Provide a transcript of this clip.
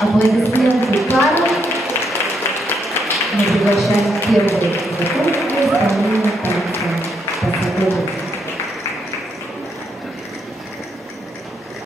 Аплодисменты пару. Мы приглашаем первую знакомую а исполнение танца «Посадовость».